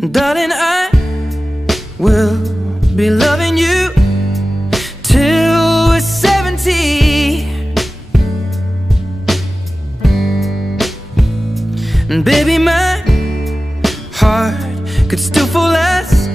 Darling, I will be loving you till we're 70 And baby, my heart could still fall as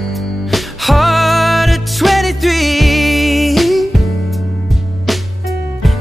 hard at 23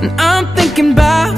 And I'm thinking about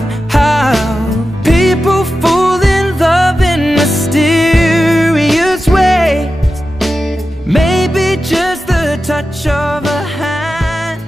just the touch of a hand